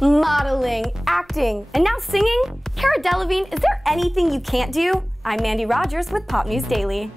modeling, acting, and now singing? Cara Delevingne, is there anything you can't do? I'm Mandy Rogers with Pop News Daily.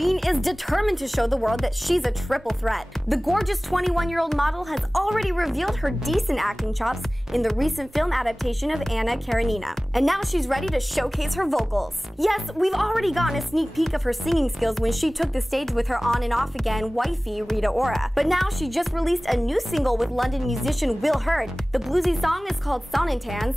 Delevingne is determined to show the world that she's a triple threat. The gorgeous 21-year-old model has already revealed her decent acting chops in the recent film adaptation of Anna Karenina. And now she's ready to showcase her vocals. Yes, we've already gotten a sneak peek of her singing skills when she took the stage with her on and off again wifey Rita Ora. But now she just released a new single with London musician Will Heard. The bluesy song is called Sonnentanz,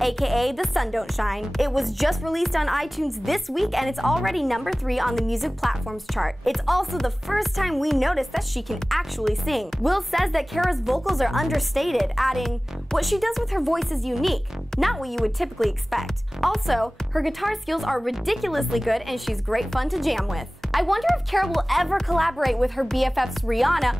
aka The Sun Don't Shine. It was just released on iTunes this week and it's already number 3 on the music platforms chart. It's also the first time we notice that she can actually sing. Will says that Cara's vocals are understated, adding, What she does with her voice is unique, not what you would typically expect. Also, her guitar skills are ridiculously good and she's great fun to jam with. I wonder if Cara will ever collaborate with her BFFs Rihanna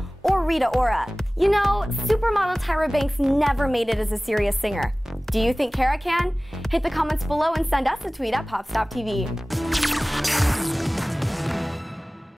or Rita Ora. You know, supermodel Tyra Banks never made it as a serious singer. Do you think Cara can? Hit the comments below and send us a tweet at PopStopTV.